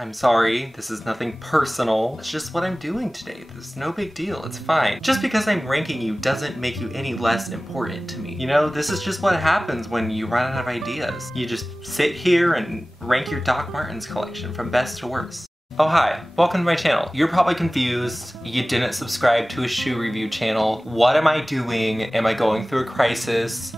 I'm sorry, this is nothing personal. It's just what I'm doing today. There's no big deal, it's fine. Just because I'm ranking you doesn't make you any less important to me. You know, this is just what happens when you run out of ideas. You just sit here and rank your Doc Martens collection from best to worst. Oh hi, welcome to my channel. You're probably confused, you didn't subscribe to a shoe review channel. What am I doing? Am I going through a crisis?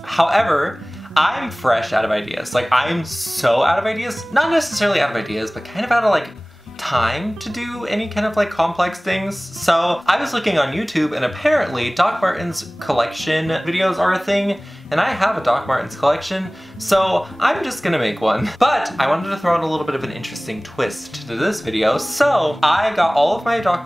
However, I'm fresh out of ideas. Like I'm so out of ideas, not necessarily out of ideas, but kind of out of like time to do any kind of like complex things. So I was looking on YouTube and apparently Doc Martens collection videos are a thing and I have a Doc Martens collection, so I'm just gonna make one. But I wanted to throw in a little bit of an interesting twist to this video, so I got all of my Doc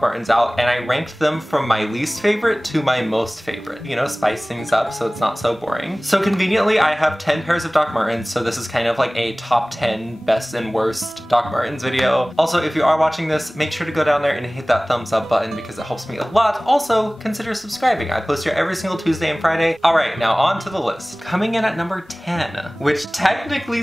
Martens out and I ranked them from my least favorite to my most favorite. You know, spice things up so it's not so boring. So conveniently, I have 10 pairs of Doc Martens, so this is kind of like a top 10 best and worst Doc Martens video. Also, if you are watching this, make sure to go down there and hit that thumbs up button because it helps me a lot. Also, consider subscribing. I post here every single Tuesday and Friday. All right, now on to the list Coming in at number 10, which technically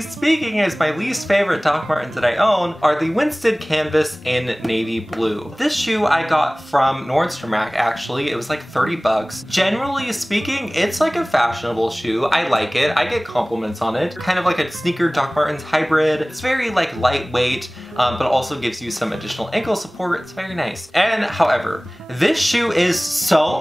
speaking is my least favorite Doc Martens that I own, are the Winstead Canvas in navy blue. This shoe I got from Nordstrom Rack actually. It was like 30 bucks. Generally speaking, it's like a fashionable shoe. I like it. I get compliments on it. Kind of like a sneaker Doc Martens hybrid. It's very like lightweight um, but also gives you some additional ankle support. It's very nice. And however, this shoe is so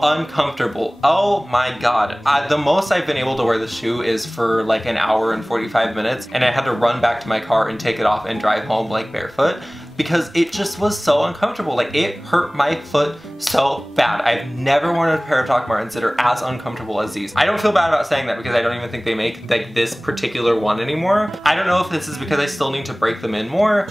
uncomfortable. Oh my God. I, the most I've been able to wear the shoe is for like an hour and 45 minutes and I had to run back to my car and take it off and drive home like barefoot because it just was so uncomfortable. Like it hurt my foot so bad. I've never worn a pair of Doc Martens that are as uncomfortable as these. I don't feel bad about saying that because I don't even think they make like this particular one anymore. I don't know if this is because I still need to break them in more.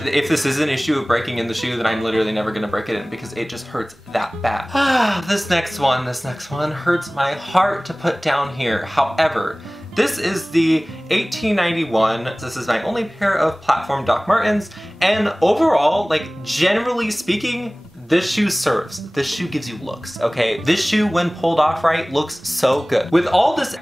If this is an issue of breaking in the shoe, then I'm literally never gonna break it in because it just hurts that bad. this next one, this next one hurts my heart to put down here. However, this is the 1891. This is my only pair of platform Doc Martens. And overall, like generally speaking, this shoe serves. This shoe gives you looks, okay? This shoe, when pulled off right, looks so good. With all this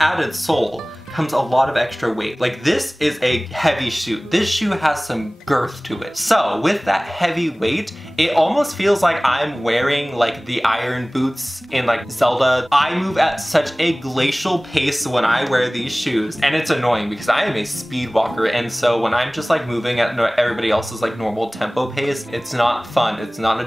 added sole, comes a lot of extra weight. Like this is a heavy shoe. This shoe has some girth to it. So with that heavy weight, it almost feels like I'm wearing like the iron boots in like Zelda. I move at such a glacial pace when I wear these shoes and it's annoying because I am a speed walker and so when I'm just like moving at everybody else's like normal tempo pace, it's not fun. It's not a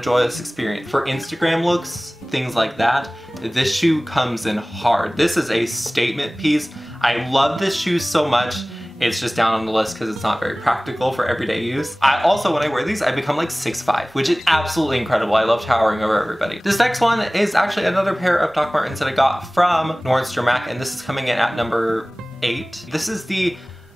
joyous experience. For Instagram looks, things like that, this shoe comes in hard. This is a statement piece. I love this shoe so much. It's just down on the list because it's not very practical for everyday use. I also, when I wear these, I become like 6'5", which is absolutely incredible. I love towering over everybody. This next one is actually another pair of Doc Martens that I got from Nordstrom Rack, and this is coming in at number eight. This is the,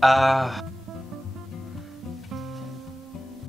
uh,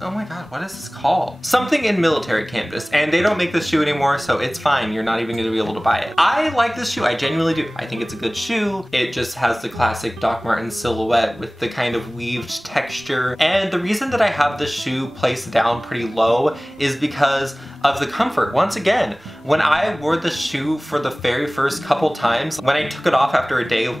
oh my god, what is this called? Something in military canvas, and they don't make this shoe anymore, so it's fine. You're not even gonna be able to buy it. I like this shoe, I genuinely do. I think it's a good shoe. It just has the classic Doc Marten silhouette with the kind of weaved texture. And the reason that I have this shoe placed down pretty low is because of the comfort. Once again, when I wore the shoe for the very first couple times, when I took it off after a day of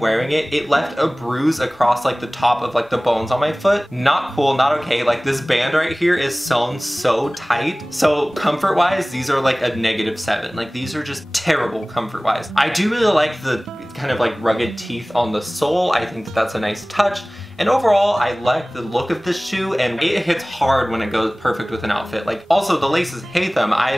wearing it, it left a bruise across like the top of like the bones on my foot. Not cool, not okay. Like this band right here is sewn so tight. So comfort wise, these are like a negative seven. Like these are just terrible comfort wise. I do really like the kind of like rugged teeth on the sole. I think that that's a nice touch. And overall, I like the look of this shoe and it hits hard when it goes perfect with an outfit. Like also the laces, hate them. I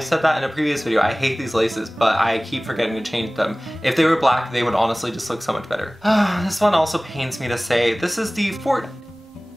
said that in a previous video, I hate these laces, but I keep forgetting to change them. If they were black, they would honestly just look so much better. this one also pains me to say, this is the Fort,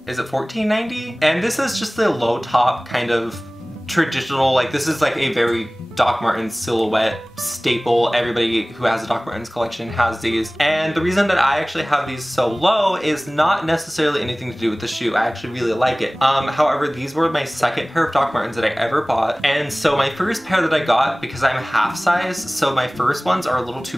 is it 1490? And this is just the low top kind of traditional, like this is like a very Doc Martens silhouette staple. Everybody who has a Doc Martens collection has these. And the reason that I actually have these so low is not necessarily anything to do with the shoe. I actually really like it. Um, however, these were my second pair of Doc Martens that I ever bought. And so my first pair that I got, because I'm half size, so my first ones are a little too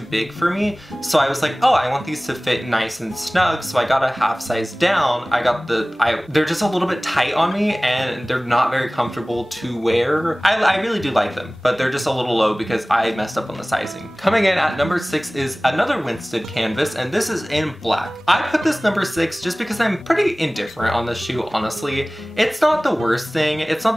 big for me. So I was like, oh, I want these to fit nice and snug. So I got a half size down. I got the, I, they're just a little bit tight on me and they're not very comfortable to wear. I, I really do like them, but they're just a little low because I messed up on the sizing. Coming in at number six is another Winstead canvas, and this is in black. I put this number six just because I'm pretty indifferent on the shoe, honestly. It's not the worst thing, it's not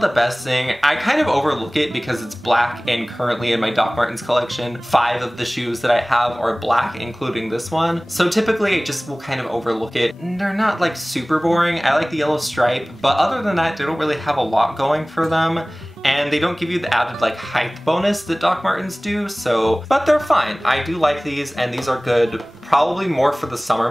the best thing. I kind of overlook it because it's black and currently in my Doc Martens collection, five of the shoes that I have are black, including this one. So typically I just will kind of overlook it. They're not like super boring. I like the yellow stripe, but other than that, they don't really have a lot going for them and they don't give you the added like height bonus that Doc Martens do, so, but they're fine. I do like these and these are good, probably more for the summer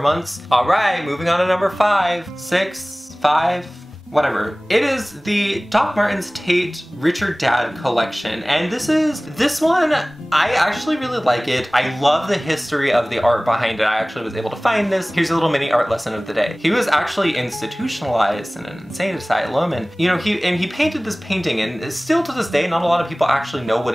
months. All right, moving on to number five, six, five, whatever. It is the Doc Martens Tate Richard Dadd collection, and this is, this one, I actually really like it. I love the history of the art behind it. I actually was able to find this. Here's a little mini art lesson of the day. He was actually institutionalized in an insane asylum, and you know, he and he painted this painting, and still to this day, not a lot of people actually know what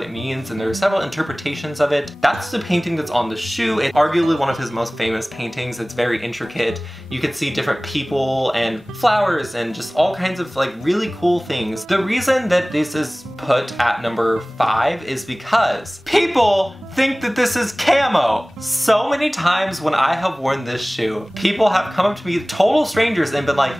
it means, and there are several interpretations of it. That's the painting that's on the shoe. It's arguably one of his most famous paintings. It's very intricate. You can see different people and flowers and just all kinds of like really cool things. The reason that this is put at number five is because people think that this is camo. So many times when I have worn this shoe, people have come up to me, total strangers, and been like,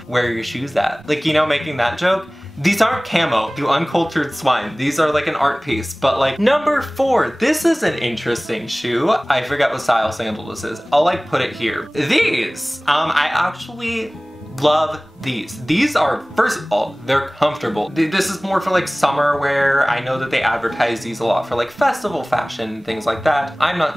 where are your shoes at? Like, you know, making that joke. These aren't camo, you uncultured swine. These are like an art piece. But like, number four, this is an interesting shoe. I forget what style sandal this is. I'll like put it here. These, um, I actually love these. These are, first of all, they're comfortable. This is more for like summer wear. I know that they advertise these a lot for like festival fashion, things like that. I'm not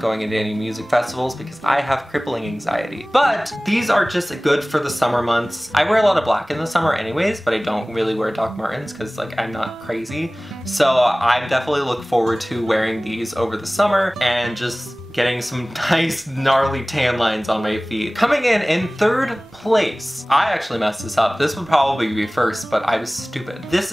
going into any music festivals because I have crippling anxiety. But these are just good for the summer months. I wear a lot of black in the summer anyways, but I don't really wear Doc Martens because like I'm not crazy. So I definitely look forward to wearing these over the summer and just getting some nice gnarly tan lines on my feet. Coming in in third place, I actually messed this up. This would probably be first, but I was stupid. This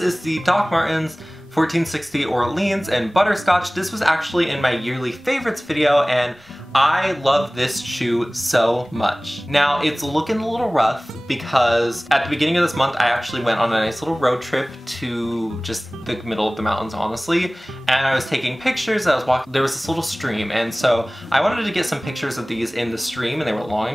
is the Doc Martens 1460 Orleans and Butterscotch. This was actually in my yearly favorites video and I love this shoe so much. Now, it's looking a little rough because at the beginning of this month, I actually went on a nice little road trip to just the middle of the mountains, honestly, and I was taking pictures, I was walking, there was this little stream, and so I wanted to get some pictures of these in the stream, and they were long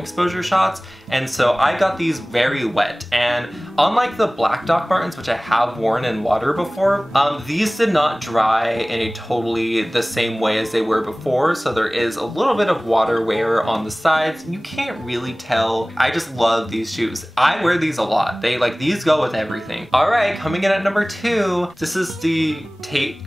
exposure shots, and so I got these very wet, and unlike the black Doc Martens, which I have worn in water before, um, these did not dry in a totally the same way as they were before, so there is a little bit of water wear on the sides. You can't really tell. I just love these shoes. I wear these a lot. They like, these go with everything. All right, coming in at number two, this is the Tate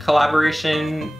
collaboration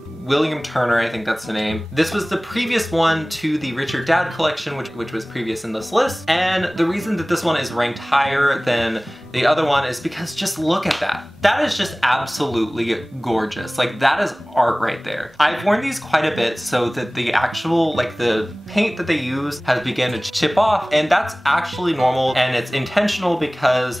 William Turner, I think that's the name. This was the previous one to the Richard Dadd collection, which, which was previous in this list. And the reason that this one is ranked higher than the other one is because just look at that. That is just absolutely gorgeous. Like that is art right there. I've worn these quite a bit so that the actual, like the paint that they use has begun to chip off and that's actually normal and it's intentional because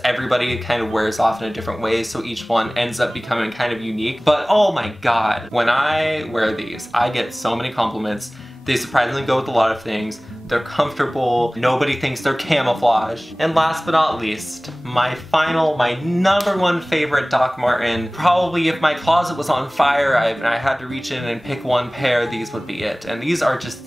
everybody kind of wears off in a different way so each one ends up becoming kind of unique. But oh my god, when I wear these, I get so many compliments. They surprisingly go with a lot of things they're comfortable, nobody thinks they're camouflage. And last but not least, my final, my number one favorite Doc Marten, probably if my closet was on fire I, and I had to reach in and pick one pair, these would be it. And these are just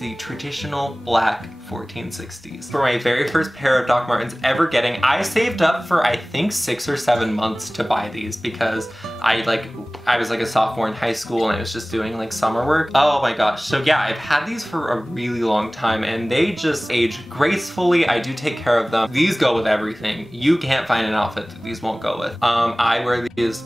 the traditional black 1460s. For my very first pair of Doc Martens ever getting, I saved up for I think six or seven months to buy these because I like, I was like a sophomore in high school and I was just doing like summer work. Oh my gosh. So yeah, I've had these for a really long time and they just age gracefully. I do take care of them. These go with everything. You can't find an outfit that these won't go with. Um, I wear these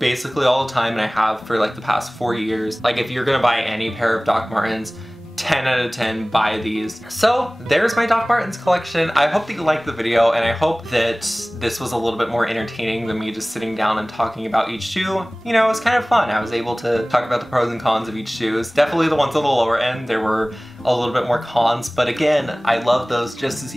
basically all the time and I have for like the past four years. Like if you're gonna buy any pair of Doc Martens, 10 out of 10 buy these. So there's my Doc Martens collection. I hope that you liked the video and I hope that this was a little bit more entertaining than me just sitting down and talking about each shoe. You know, it was kind of fun. I was able to talk about the pros and cons of each shoe. It's definitely the ones on the lower end. There were a little bit more cons, but again, I love those just as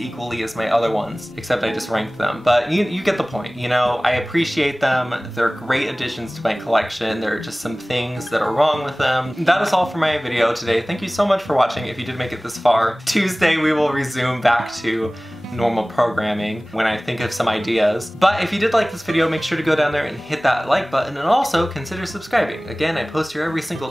equally as my other ones, except I just ranked them. But you, you get the point, you know? I appreciate them. They're great additions to my collection. There are just some things that are wrong with them. That is all for my video today. Thank you so much for watching if you did make it this far. Tuesday we will resume back to normal programming when I think of some ideas. But if you did like this video, make sure to go down there and hit that like button and also consider subscribing. Again, I post here every single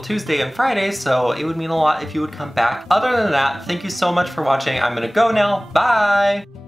Tuesday and Friday, so it would mean a lot if you would come back. Other than that, thank you so much for watching. I'm gonna go now. Bye!